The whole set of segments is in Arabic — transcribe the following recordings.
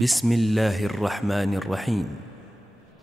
بسم الله الرحمن الرحيم.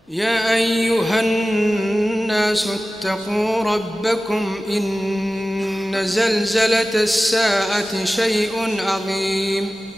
يا أيها الناس اتقوا ربكم إن زلزلة الساعة شيء عظيم.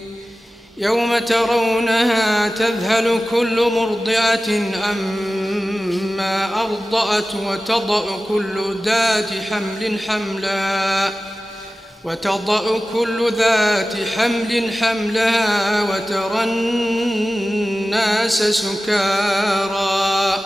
يوم ترونها تذهل كل مرضعة أما أرضأت وتضأ كل ذات حمل حملا وتضأ كل ذات حمل حملها وترى الناس سكارى.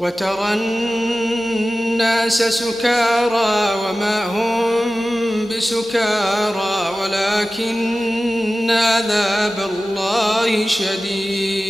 وترى الناس سكارى وما هم بسكارى. ولكن عذاب الله شديد.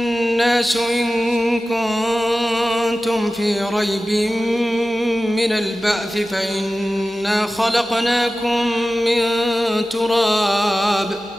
إن كنتم في ريب من البعث فإنا خلقناكم من تراب.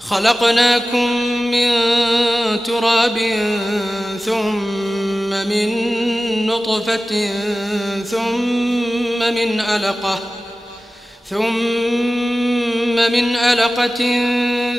خلقناكم من تراب ثم من نطفة ثم من علقة ثم من علقة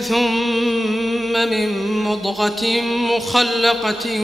ثم من مضغة مخلقة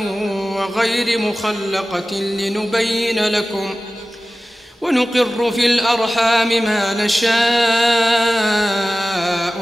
وغير مخلقة لنبين لكم ونقر في الأرحام ما نشاء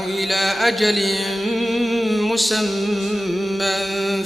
إلى أجل مسمى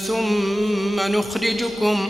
ثم نخرجكم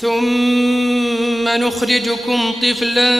ثم نخرجكم طفلا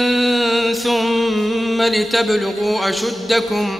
ثم لتبلغوا أشدكم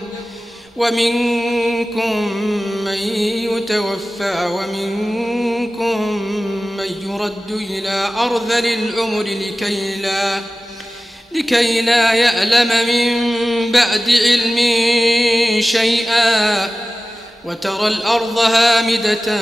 ومنكم من يتوفى ومنكم من يرد إلى أرذل العمر لكي لا لكي لا يعلم من بعد علم شيئا. وترى الأرض هامدة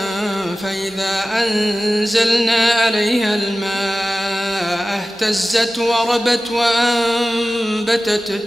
فإذا أنزلنا عليها الماء اهتزت وربت وأنبتت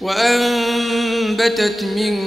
وأنبتت من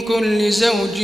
كل زوج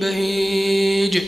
بهيج.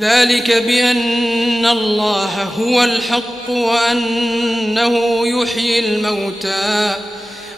ذلك بأن الله هو الحق وأنه يحيي الموتى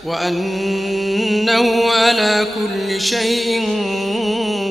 وأنه على كل شيء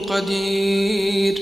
قدير.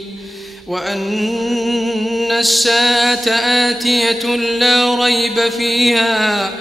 وأن الساعة آتية لا ريب فيها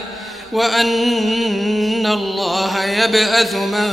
وأن الله يبعث من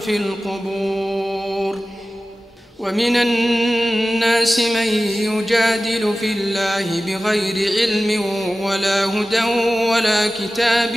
في القبور. ومن الناس من يجادل في الله بغير علم ولا هدى ولا كتاب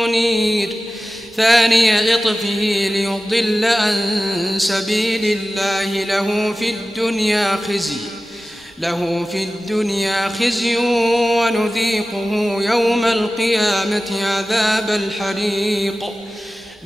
منير. ثاني عطفه ليضل عن سبيل الله له في الدنيا خزي. له في الدنيا خزي ونذيقه يوم القيامة عذاب الحريق.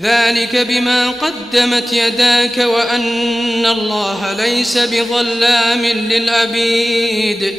ذلك بما قدمت يداك وأن الله ليس بظلام للعبيد.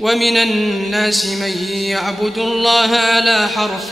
ومن الناس من يعبد الله على حرف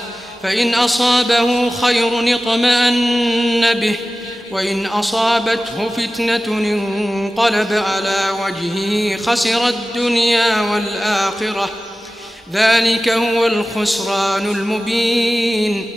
فإن أصابه خير اطمأن به. وإن أصابته فتنة انقلب على وجهه خسر الدنيا والآخرة. ذلك هو الخسران المبين.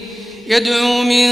يدعو من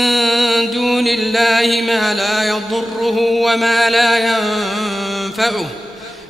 دون الله ما لا يضره وما لا ينفعه.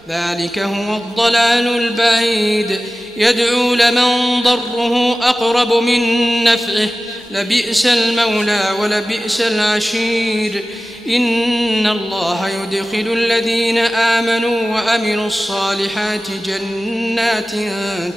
ذلك هو الضلال البعيد. يدعو لمن ضره أقرب من نفعه. لبئس المولى ولبئس العشير. إن الله يدخل الذين آمنوا وأمنوا الصالحات جنات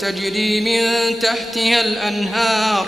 تجري من تحتها الأنهار.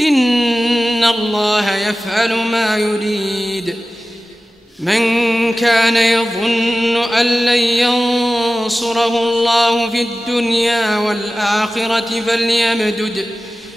إن الله يفعل ما يريد. من كان يظن أن لن ينصره الله في الدنيا والآخرة فليمدد.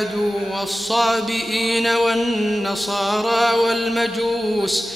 هادوا والصابئين والنصارى والمجوس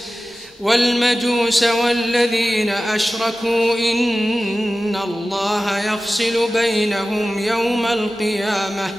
والمجوس والذين أشركوا إن الله يفصل بينهم يوم القيامة.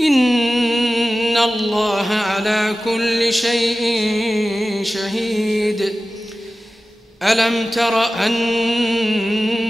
إن الله على كل شيء شهيد. ألم تر أن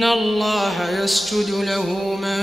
الله يسجد له من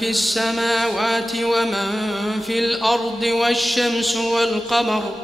في السماوات ومن في الأرض والشمس والقمر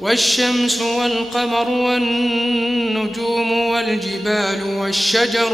والشمس والقمر والنجوم والجبال والشجر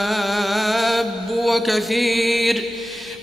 والدواب وكثير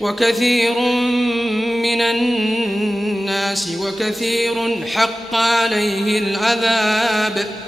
وكثير من الناس وكثير حق عليه العذاب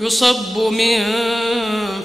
يصب من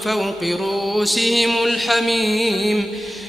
فوق رؤوسهم الحميم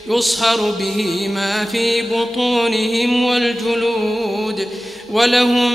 يصهر به ما في بطونهم والجلود ولهم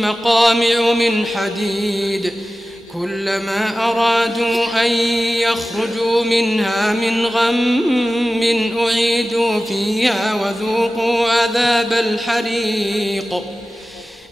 مقامع من حديد. كلما أرادوا أن يخرجوا منها من غم أعيدوا فيها وذوقوا عذاب الحريق.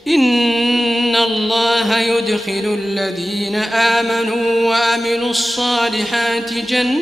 إن الله يدخل الذين آمنوا وعملوا الصالحات جنات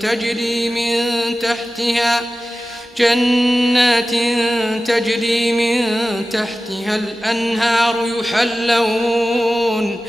تجري من تحتها جنات تجري من تحتها الأنهار يحلون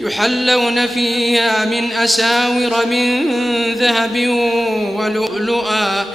يحلون فيها من أساور من ذهب ولؤلؤا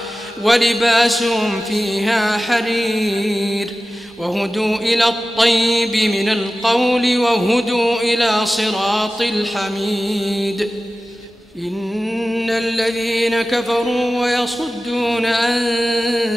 ولباسهم فيها حرير وهدوا إلى الطيب من القول وهدوا إلى صراط الحميد. إن الذين كفروا ويصدون عن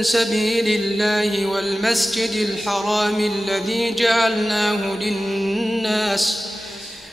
سبيل الله والمسجد الحرام الذي جعلناه للناس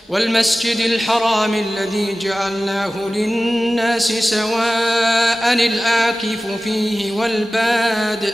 والمسجد الحرام الذي جعلناه للناس سواء الآكف فيه والباد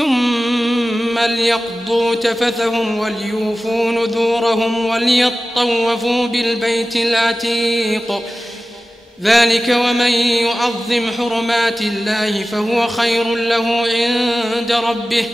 ثم ليقضوا تفثهم وليوفوا نذورهم وليطوفوا بالبيت العتيق. ذلك ومن يعظم حرمات الله فهو خير له عند ربه.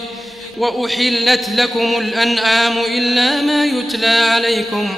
وأحلت لكم الأنعام إلا ما يتلى عليكم.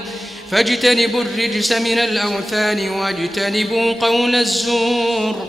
فاجتنبوا الرجس من الأوثان واجتنبوا قول الزور.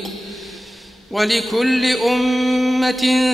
ولكل أمة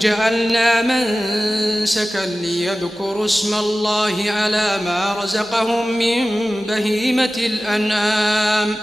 جعلنا منسكا ليذكروا اسم الله على ما رزقهم من بهيمة الأنعام ۖ.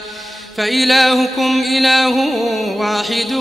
فإلهكم إله واحد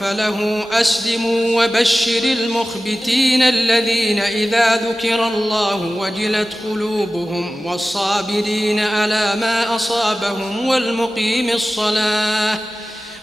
فله أسلموا وبشر المخبتين الذين إذا ذكر الله وجلت قلوبهم والصابرين على ما أصابهم والمقيم الصلاة.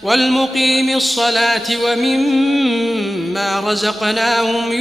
والمقيم الصلاة ومما رزقناهم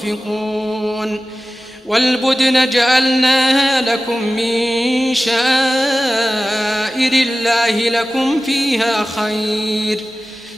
ينفقون والبدن جعلناها لكم من شائر الله لكم فيها خير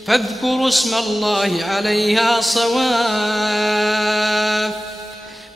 فاذكروا اسم الله عليها صواف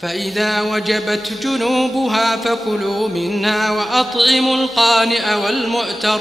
فإذا وجبت جنوبها فكلوا منها وأطعموا القانئ والمؤتر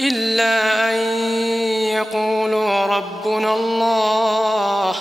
إلا أن يقولوا ربنا الله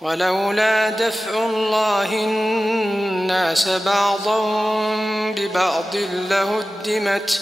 ولولا دفع الله الناس بعضهم ببعض لهدمت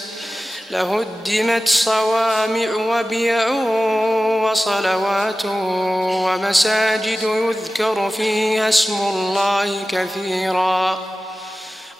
لهدمت صوامع وبيع وصلوات ومساجد يذكر فيها اسم الله كثيرا.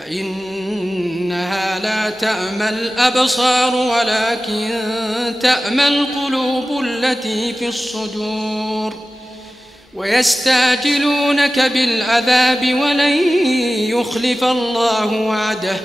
فإنها لا تأمى الأبصار ولكن تأمى القلوب التي في الصدور ويستعجلونك بالعذاب ولن يخلف الله وعده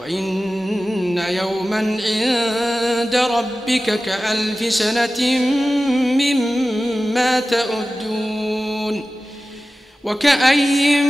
وإن يوما عند ربك كألف سنة مما تعدون وكأي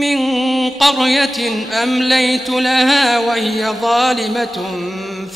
من قرية أمليت لها وهي ظالمة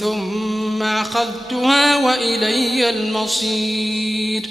ثم أخذتها وإلي المصير.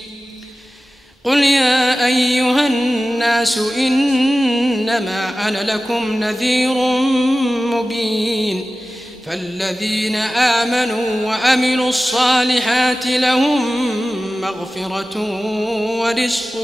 قل يا أيها الناس إنما أنا لكم نذير مبين. فالذين آمنوا وأملوا الصالحات لهم مغفرة ورزق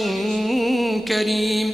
كريم.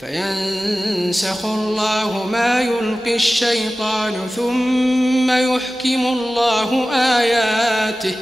فينسخ الله ما يلقي الشيطان ثم يحكم الله آياته.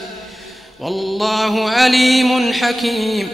والله عليم حكيم.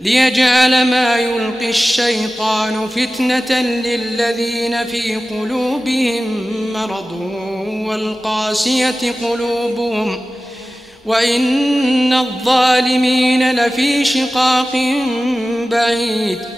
ليجعل ما يلقي الشيطان فتنة للذين في قلوبهم مرض والقاسية قلوبهم. وإن الظالمين لفي شقاق بعيد.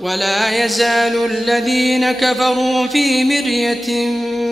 ولا يزال الذين كفروا في مرية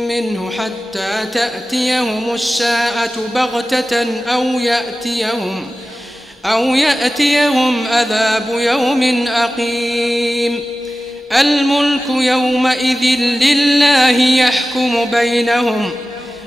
منه حتى تأتيهم الساعة بغتة أو يأتيهم أو يأتيهم عذاب يوم أقيم. الملك يومئذ لله يحكم بينهم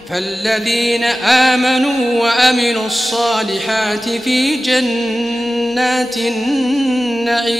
فالذين آمنوا وأمنوا الصالحات في جنات النعيم.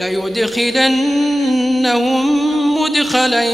ليدخلنهم مدخلا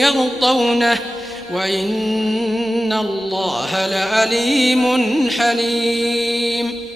يرضونه وإن الله لعليم حليم.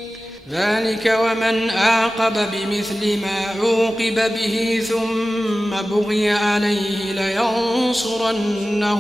ذلك ومن أعقب بمثل ما عوقب به ثم بغي عليه لينصرنه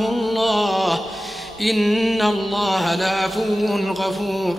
الله. إن الله لعفو غفور.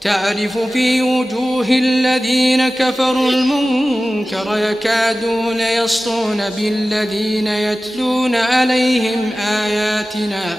تعرف في وجوه الذين كفروا المنكر يكادون يسطون بالذين يتلون عليهم آياتنا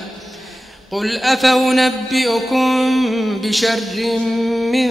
قل أفأنبئكم بشر من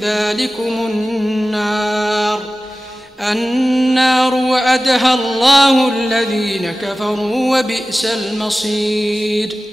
ذلكم النار النار وعدها الله الذين كفروا وبئس المصير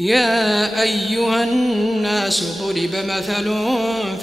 يا أيها الناس ضرب مثل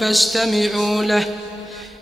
فاستمعوا له.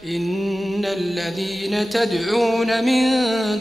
إن الذين تدعون من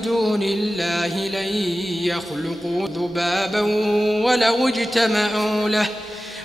دون الله لن يخلقوا ذبابا ولو اجتمعوا له ۖ.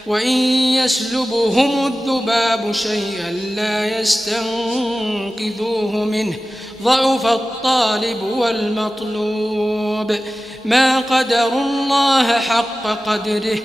وإن يسلبهم الذباب شيئا لا يستنقذوه منه. ضعف الطالب والمطلوب. ما قدر الله حق قدره.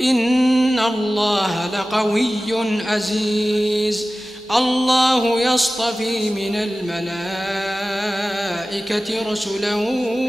إن الله لقوي عزيز. الله يصطفي من الملائكة رسلا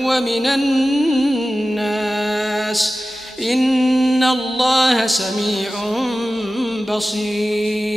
ومن الناس. إن الله سميع بصير.